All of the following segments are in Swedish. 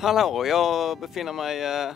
Hallå, jag befinner mig eh,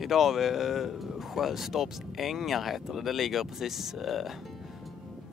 idag vid eh, Sjöstorps ängar heter det. Det ligger precis eh,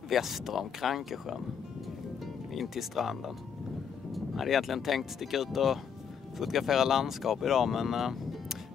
väster om Krankesjön. In till stranden. Jag hade egentligen tänkt sticka ut och fotografera landskap idag men eh,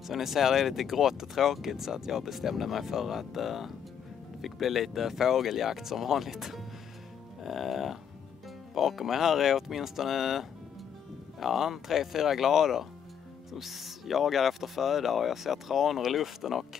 som ni ser det är lite grått och tråkigt så att jag bestämde mig för att eh, det fick bli lite fågeljakt som vanligt. Eh, bakom mig här är åtminstone ja, tre, fyra glador som jagar efter föda och jag ser tranor i luften och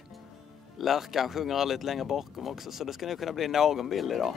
lärkan sjunger lite längre bakom också så det ska nog kunna bli någon bild idag.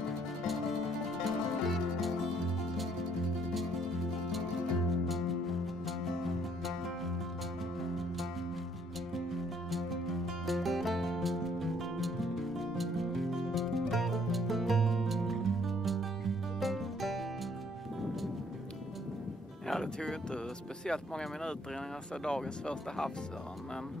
Ja, det tog ju inte speciellt många minuter innan jag såg dagens första havsörn, men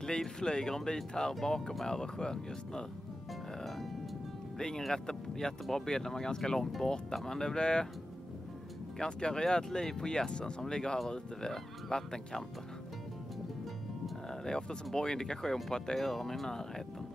glidflyger en bit här bakom mig över sjön just nu. Eh, det blir ingen jättebra bild, när man är ganska långt borta, men det blev ganska rejält liv på gässen som ligger här ute vid vattenkanten. Eh, det är oftast en bra indikation på att det är örn i närheten.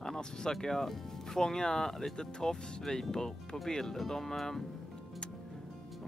Annars försöker jag fånga lite tofsvipor på bild. De, eh,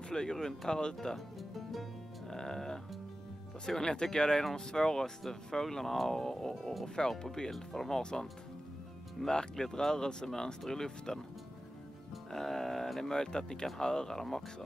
eh, flyger runt här ute. Eh, personligen tycker jag det är de svåraste fåglarna att, att få på bild för de har sånt märkligt rörelsemönster i luften. Eh, det är möjligt att ni kan höra dem också.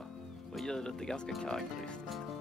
Och ljudet är ganska karaktäristiskt.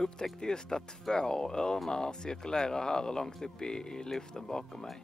Jag upptäckte just att två örnar cirkulerar här långt upp i, i luften bakom mig.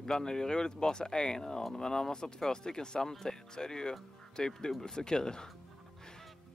Ibland är det ju roligt att bara se en örn, men när man står två stycken samtidigt så är det ju typ dubbelt så kul.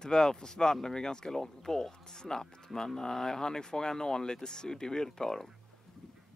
Tyvärr försvann de ju ganska långt bort snabbt, men uh, jag hann ju fånga någon lite suddig bild på dem.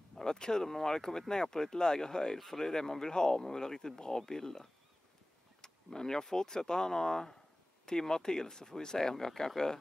Det hade varit kul om de hade kommit ner på lite lägre höjd, för det är det man vill ha om man vill ha riktigt bra bilder. Men jag fortsätter här några timmar till så får vi se om jag kanske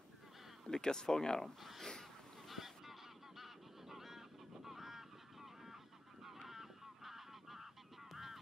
lyckas fånga dem.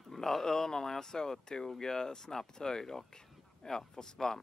De där örnarna jag såg tog eh, snabbt höjd och ja, försvann.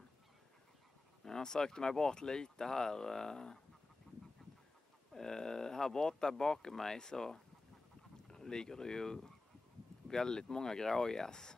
Men jag sökte mig bort lite här. Eh, eh, här borta bakom mig så ligger det ju väldigt många grågäss.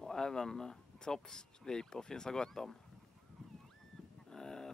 Och även toppsvipor finns det gott om.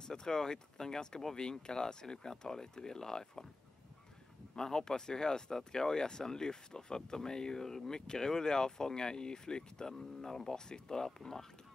Så jag tror jag har hittat en ganska bra vinkel här så jag kan ta lite bilder härifrån. Man hoppas ju helst att grågässen lyfter för att de är ju mycket roligare att fånga i flykten när de bara sitter där på marken.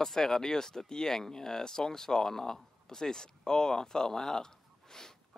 Passerade just ett gäng eh, sångsvanar precis ovanför mig här.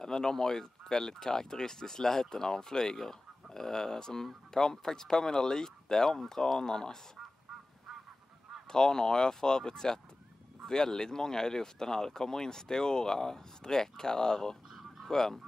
Men de har ju ett väldigt karaktäristiskt läte när de flyger. Eh, som på, faktiskt påminner lite om tranornas. Tranor har jag för övrigt sett väldigt många i luften här. Det kommer in stora streck här över sjön.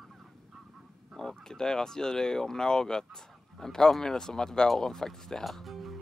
Och deras ljud är ju om något en påminnelse om att våren faktiskt är här.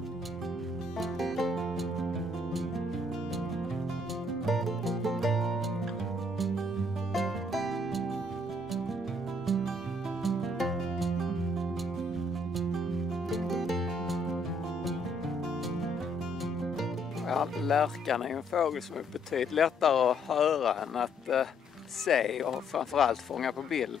Ja, lärkan är en fågel som är betydligt lättare att höra än att eh, se och framförallt fånga på bild.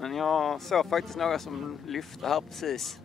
Men jag såg faktiskt några som lyfte här precis.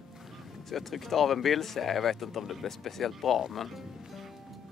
Så jag tryckte av en bildserie. Jag vet inte om det blev speciellt bra men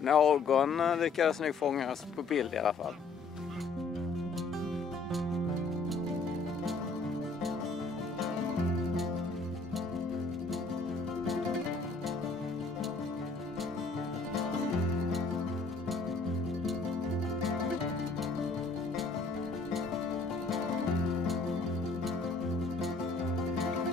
någon eh, lyckades nog fångas på bild i alla fall.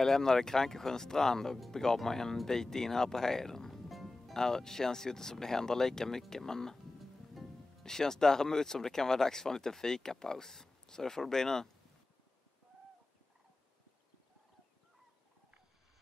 Jag lämnade Krankesjöns strand och begav mig en bit in här på heden. Här känns ju inte som det händer lika mycket men det känns däremot som det kan vara dags för en liten fikapaus. Så det får det bli nu.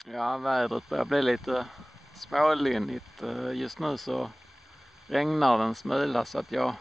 Ja, vädret börjar bli lite smålynnigt. Eh, just nu så regnar det en smula så att jag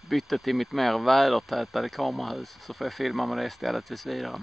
bytte till mitt mer vädertätade kamerahus så får jag filma med det istället tills vidare.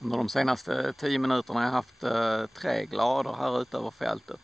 Under de senaste 10 minuterna har jag haft eh, tre glader här ute över fältet.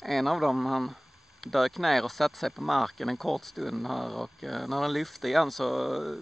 En av dem han dök ner och satte sig på marken en kort stund här och eh, när den lyfte igen så eh,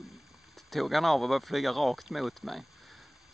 tog han av och började flyga rakt mot mig.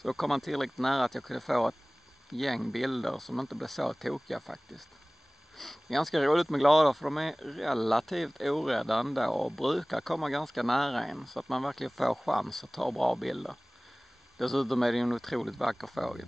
Så då kom han tillräckligt nära att jag kunde få ett gäng bilder som inte blev så tokiga faktiskt. Det är ganska roligt med glador för de är relativt orädda ändå och brukar komma ganska nära en så att man verkligen får chans att ta bra bilder. Dessutom är det en otroligt vacker fågel.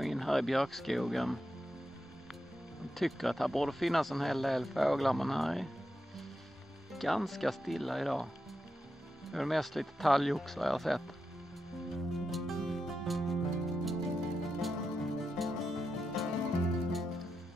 Kommer in här i björkskogen. Jag tycker att här borde finnas en hel del fåglar men här är ganska stilla idag. Det är mest lite talgoxar jag har sett.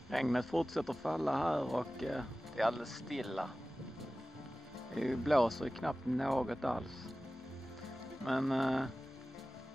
Regnet fortsätter falla här och eh, det är alldeles stilla. Det blåser ju knappt något alls. Men eh,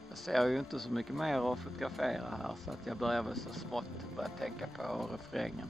jag ser ju inte så mycket mer att fotografera här så att jag börjar väl så smått börja tänka på refrängen.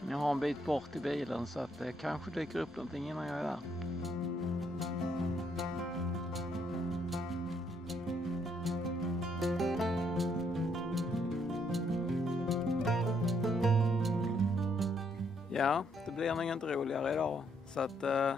Men jag har en bit bort i bilen så att det kanske dyker upp någonting innan jag är där. Ja, det blir nog inte roligare idag. Så att eh,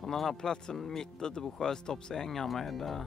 från den här platsen mitt ute på Sjöstorps ängar med eh,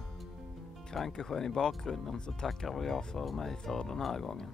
Krankesjön i bakgrunden så tackar väl jag för mig för den här gången.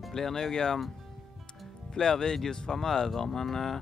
Det blir nog eh, fler videos framöver men eh,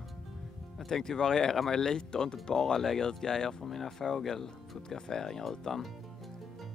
jag tänkte ju variera mig lite och inte bara lägga ut grejer från mina fågelfotograferingar utan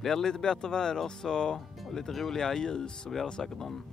blir det lite bättre väder så, och lite roligare ljus så blir det säkert någon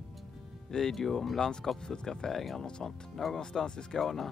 video om landskapsfotograferingar eller något sånt någonstans i Skåne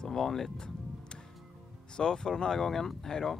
som vanligt. Så för den här gången, hej då!